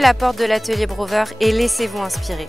La porte de l'atelier Brover et laissez-vous inspirer.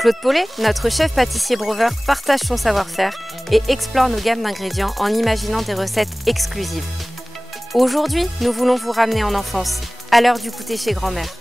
Claude Paulet, notre chef pâtissier Brover, partage son savoir-faire et explore nos gammes d'ingrédients en imaginant des recettes exclusives. Aujourd'hui, nous voulons vous ramener en enfance, à l'heure du goûter chez grand-mère.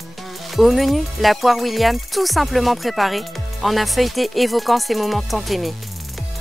Au menu, la poire William tout simplement préparée en un feuilleté évoquant ces moments tant aimés.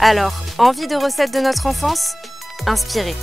Alors, envie de recettes de notre enfance? Inspirez,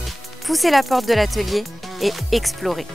poussez la porte de l'atelier et explorez.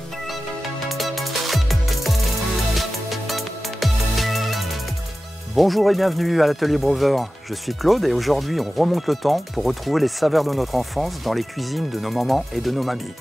Bonjour et bienvenue à l'atelier Brover. Je suis Claude et aujourd'hui on remonte le temps pour retrouver les saveurs de notre enfance dans les cuisines de nos mamans et de nos mamies.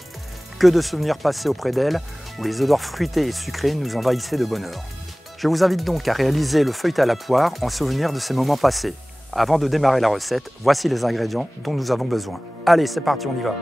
Que de souvenirs passés auprès d'elles où les odeurs fruitées et sucrées nous envahissaient de bonheur. Je vous invite donc à réaliser le feuilleté à la poire en souvenir de ces moments passés. Avant de démarrer la recette, voici les ingrédients dont nous avons besoin. Allez, c'est parti, on y va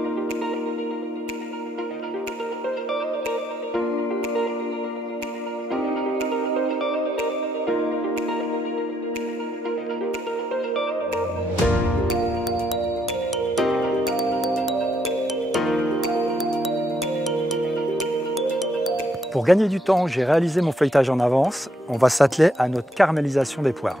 Pour gagner du temps, j'ai réalisé mon feuilletage en avance. On va s'atteler à notre caramélisation des poires.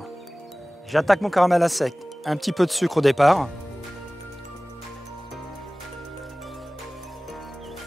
J'attaque mon caramel à sec. Un petit peu de sucre au départ.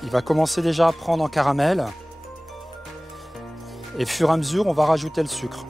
Il va commencer déjà à prendre en caramel. Et fur et à mesure, on va rajouter le sucre.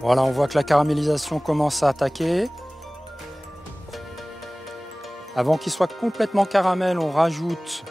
Voilà, on voit que la caramélisation commence à attaquer. Avant qu'il soit complètement caramel, on rajoute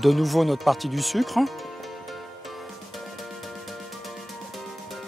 de nouveau notre partie du sucre.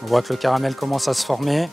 On voit que le caramel commence à se former.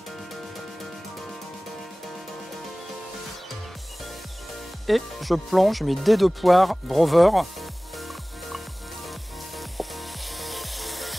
Et je plonge mes dés de poire Brover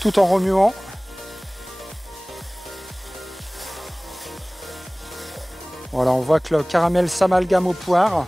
tout en remuant. Voilà, on voit que le caramel s'amalgame aux poires.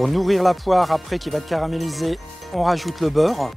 Pour nourrir la poire, après qu'il va être caramélisé, on rajoute le beurre.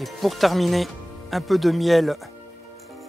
Et pour terminer, un peu de miel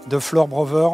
de fleur Brover,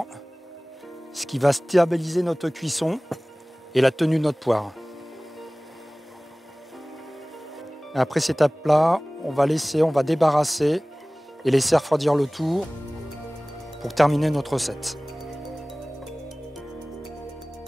ce qui va stabiliser notre cuisson et la tenue de notre poire. Après cette étape-là, on va laisser, on va débarrasser et laisser refroidir le tout pour terminer notre recette.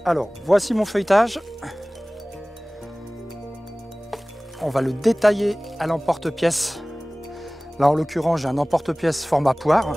Alors, voici mon feuilletage. On va le détailler à l'emporte-pièce. Là, en l'occurrence, j'ai un emporte-pièce format poire.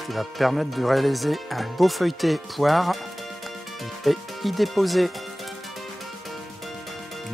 Ce qui va permettre de réaliser un beau feuilleté poire et y déposer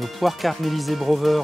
nos poires caramélisées Brover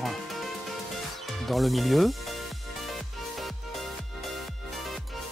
dans le milieu.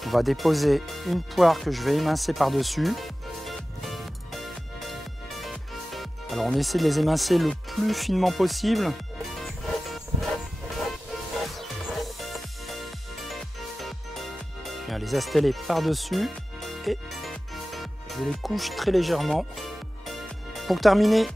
On va déposer une poire que je vais émincer par-dessus. Alors on essaie de les émincer le plus finement possible. Je viens les asteller par-dessus et je les couche très légèrement. Pour terminer,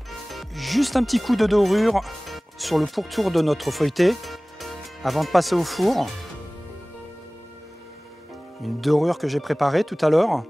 juste un petit coup de dorure sur le pourtour de notre feuilleté avant de passer au four. Une dorure que j'ai préparée tout à l'heure.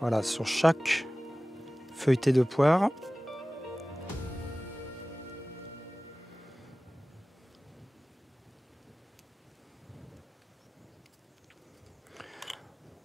Voilà, sur chaque feuilleté de poire.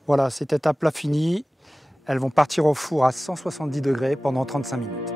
Voilà, cette étape-là finie. Elles vont partir au four à 170 degrés pendant 35 minutes.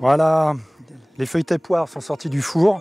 Voilà, les feuilletés poires sont sorties du four.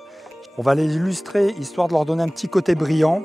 On va les illustrer histoire de leur donner un petit côté brillant.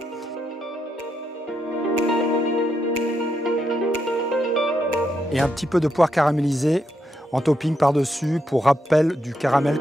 Et un petit peu de poire caramélisée en topping par-dessus pour rappel du caramel.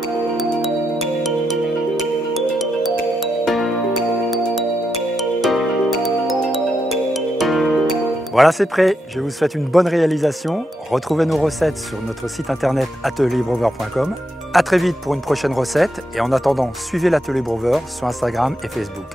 Voilà, c'est prêt. Je vous souhaite une bonne réalisation. Retrouvez nos recettes sur notre site internet atelierbrover.com. A très vite pour une prochaine recette et en attendant, suivez l'atelier Brover sur Instagram et Facebook.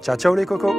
Ciao ciao les cocos